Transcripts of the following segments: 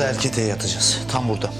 Burada erkete yatacağız. Tam burada.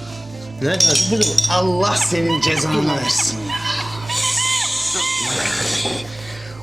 Nerede? Burada mı? Allah senin cezanı versin ya.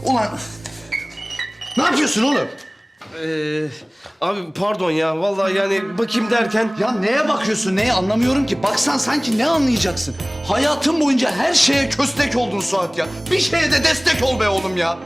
Ulan ne yapıyorsun oğlum? Ee, abi pardon ya vallahi yani bakayım derken Ya neye bakıyorsun neye anlamıyorum ki. Baksan sanki ne anlayacaksın? Hayatın boyunca her şeye köstek oldun Suat ya. Bir şeye de destek ol be oğlum ya.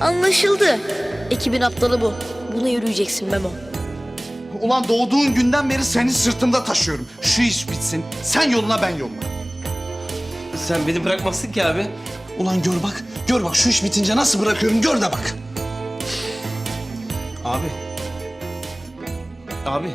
Anlaşıldı. Ekibin aptalı bu. Buna yürüyeceksin Memo. Ulan doğduğun günden beri seni sırtımda taşıyorum. Şu iş bitsin. Sen yoluna ben yoluma. sen beni bırakmazsın ki abi. Ulan gör bak, gör bak şu iş bitince nasıl bırakıyorum gör de bak. Abi. Abi.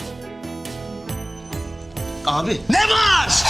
Abi. Ne var?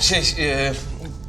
Şey e,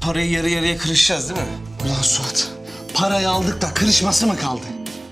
parayı yarı yarıya kırışacağız değil mi? Ulan Suat, parayı aldık da kırışması mı kaldı?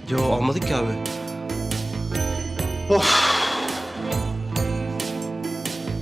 Yo almadık ki abi. Of.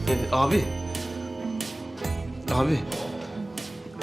E, abi. Abi.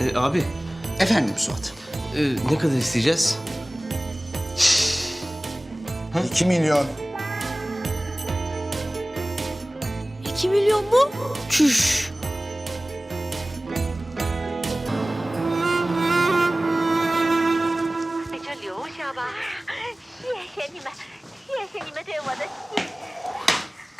E, abi. Efendim Suat. e, ne kadar isteyeceğiz? İki milyon. 2 milyon mu? Çüş.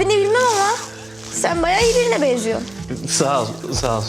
Abini bilmem ama sen bayağı iyi birine benziyorsun. Sağ ol, sağ ol.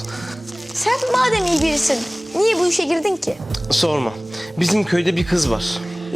Sen madem iyi birisin, niye bu işe girdin ki? Sorma. Bizim köyde bir kız var.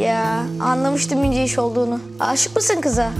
Ya anlamıştım ince iş olduğunu. Aşık mısın kıza?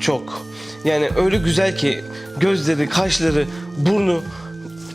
Çok. Yani öyle güzel ki gözleri, kaşları, burnu.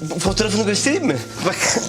Bu Fotoğrafını göstereyim mi? Bak.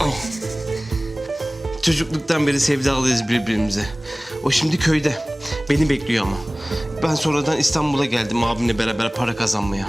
Ay. Çocukluktan beri sevdalıyız birbirimize. O şimdi köyde. Beni bekliyor ama. Ben sonradan İstanbul'a geldim abimle beraber para kazanmaya.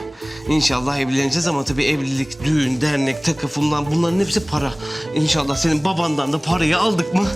İnşallah evleneceğiz ama tabii evlilik, düğün, dernek, takı falan bunların hepsi para. İnşallah senin babandan da parayı aldık mı?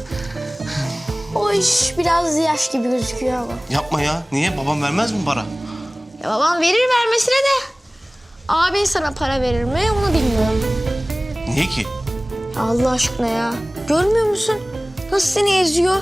O iş biraz yaş gibi gözüküyor ama. Yapma ya. Niye? Babam vermez mi para? Ya babam verir vermesine de. Abin sana para verir mi onu bilmiyorum. Niye ki? Allah aşkına ya. Görmüyor musun? Nasıl seni eziyor?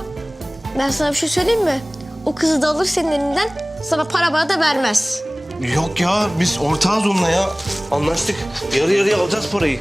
Ben sana bir şey söyleyeyim mi? O kızı da alır senin elinden sana para bana da vermez. Yok ya biz ortağız onunla ya. Anlaştık. Yarı yarıya alacağız parayı.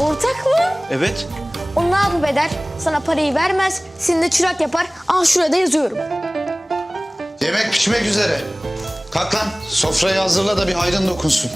Ortak mı? Evet. O ne yapıp eder? Sana parayı vermez, seni de çırak yapar. Al şuraya da yazıyorum. Yemek pişmek üzere. Kalk lan, sofrayı hazırla da bir hayrın dokunsun.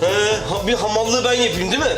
He, bir hamallığı ben yapayım değil mi?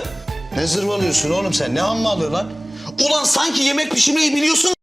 Ne zırvalıyorsun oğlum sen? Ne hammalığı lan? Ulan sanki yemek pişirmeyi biliyorsun.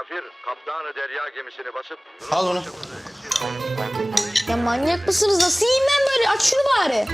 Kafir, kaptanı derya gemisini basıp Al onu. Ya manyak mısınız? Nasıl yiyeyim ben böyle? Aç şunu bari.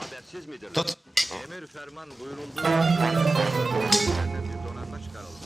habersiz midir? Tut. Emir ferman buyuruldu. Bir donanma çıkarıldı.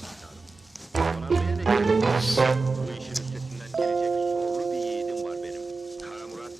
Donanmaya ne gerek var? Bu işin üstesinden gelecek zorlu bir yiğidim var benim. Kara Murat.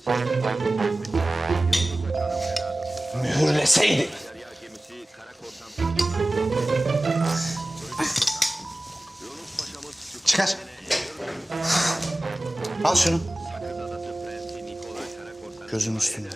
Mühürleseydi. Çıkar. Al şunu. Gözüm üstünde.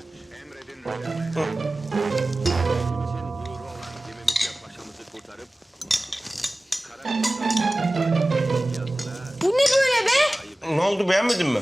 Bu ne böyle be? Ne oldu beğenmedin mi?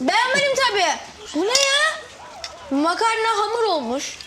Beğenmedim tabii. Bu ne ya? Makarna hamur olmuş.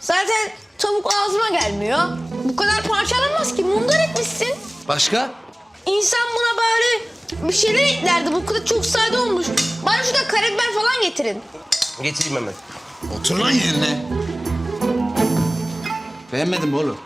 Zaten tavuk ağzıma gelmiyor. Bu kadar parçalanmaz ki. Mundar etmişsin. Başka? İnsan buna böyle bir şeyler eklerdi. Bu kadar çok sade olmuş. Bana şurada karabiber falan getirin. Getireyim hemen. Otur lan yerine. Beğenmedin mi oğlum?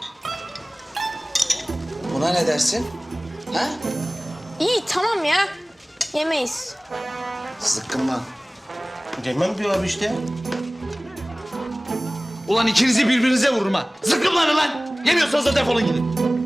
Buna ne dersin? Ha? İyi tamam ya. Yemeyiz. Zıkkım lan. Yemem diyor abi işte. Ulan ikinizi birbirinize vururum ha. Zıkkımlanın lan. Yemiyorsanız da defolun gidin.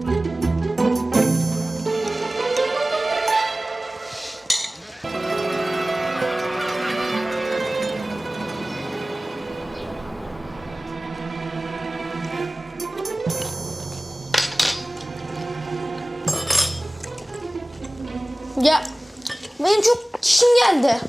Geldi.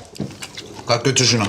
Kalk götür şunu.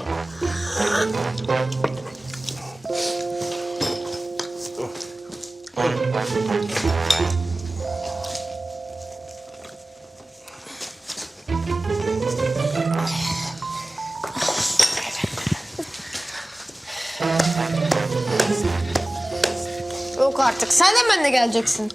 Yok artık. Sen de benimle geleceksin.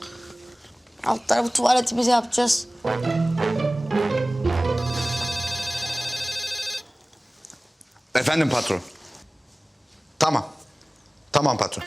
Alt tarafı tuvaleti biz yapacağız. Efendim patron. Tamam. Tamam patron.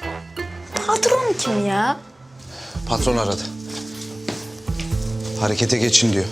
Patron kim ya? Patron aradı. Harekete geçin diyor.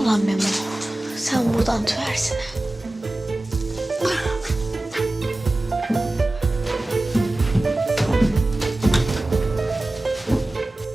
Ulan Memo. Sen buradan tüversin.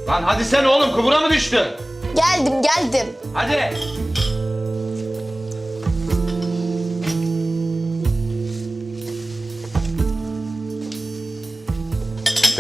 Lan hadi sen oğlum kubura mı düştün? Geldim geldim. Hadi.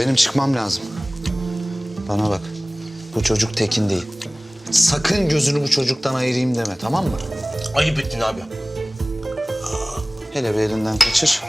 Benim çıkmam lazım. Bana bak. Bu çocuk Tekin değil. Sakın gözünü bu çocuktan ayırayım deme tamam mı? Ayıp ettin abi. Hele bir elinden kaçır.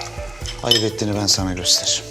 Ayıp ettiğini ben sana gösteririm.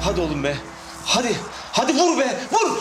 Hadi oğlum be. Hadi. Hadi vur be. Vur.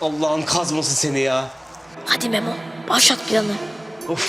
Allah'ın kazması seni ya. Hadi Memo. Başlat planı. Of.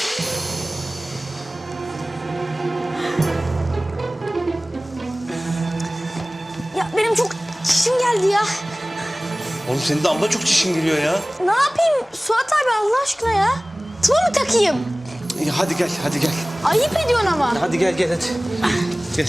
Ya benim çok çişim geldi ya. Oğlum senin de amma çok çişin geliyor ya. Ne yapayım Suat abi Allah aşkına ya? Tıma mı takayım? Ya hadi gel, hadi gel. Ayıp ediyorsun ama. Hadi gel, gel hadi. Gel.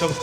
Çabuk.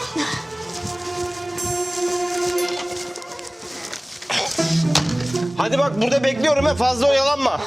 Hadi bak burada bekliyorum ha fazla oyalanma.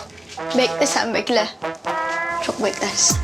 Bekle sen bekle. Çok beklersin.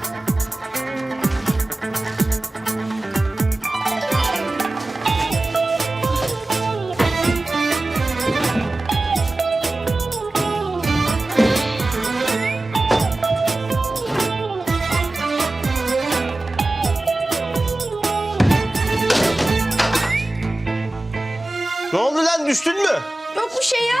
Ne oldu lan düştün mü? Yok bir şey ya.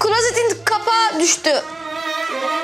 Klozetin kapağı düştü. Lan!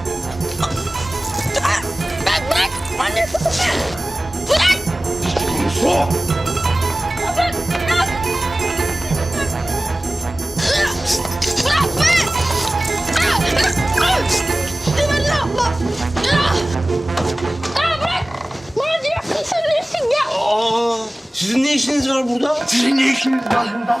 Sizin ne işiniz var burada? Sizin ne işiniz var burada?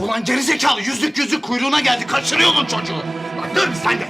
Ulan gerizekalı yüzlük yüzlük kuyruğuna geldi. Kaçırıyordun çocuğu. Bak dur sen de.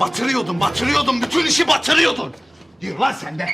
Batırıyordun, batırıyordun. Bütün işi batırıyordun. Yürü lan sen de.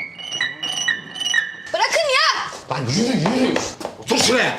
Bırakın ya. Lan yürü yürü. Otur şuraya.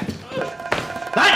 Lan!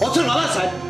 Oturma lan sen.